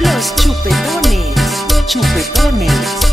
Los chupetones, chupetones.